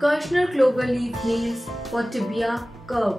Kuntscher cloverleaf nails for tibia curve.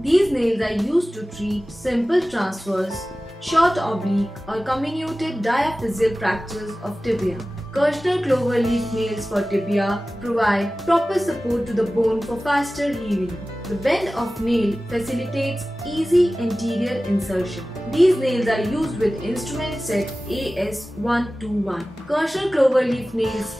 These nails are used to treat simple transverse, short oblique or comminuted diaphyseal fractures of tibia. Kuntscher cloverleaf nails for tibia provide proper support to the bone for faster healing. The bend of nail facilitates easy anterior insertion. These nails are used with instrument set AS121. Kuntscher cloverleaf nails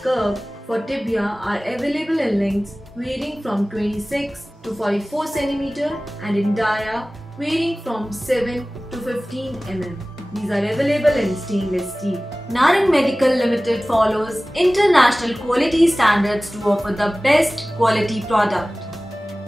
curve for tibia are available in lengths varying from 26 to 44 cm and in dia varying from 7 to 15 mm. These are available in stainless steel. Narang Medical Limited follows international quality standards to offer the best quality product.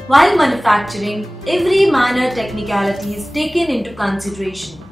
While manufacturing, every minor technicality is taken into consideration.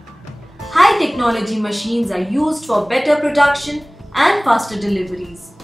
High technology machines are used for better production and faster deliveries.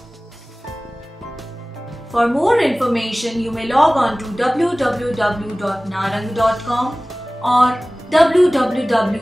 For more information, you may log on to www.narang.com or www.ortho.in.